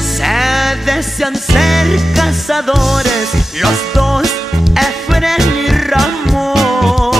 Se desean ser cazadores los dos, Efren y Ramón.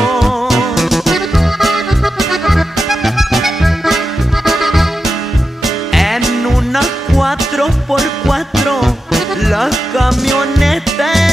En una 4x4, la camioneta.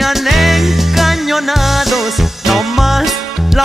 tenían encañonados, no más la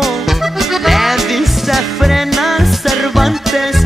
le dice frena Cervantes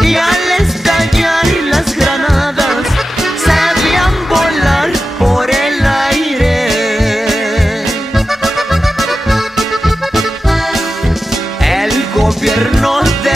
y al estallar las granadas se veían volar por el aire. El gobierno de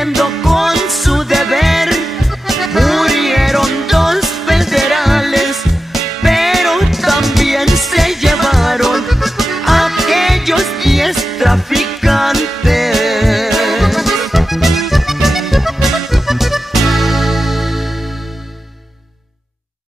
siendo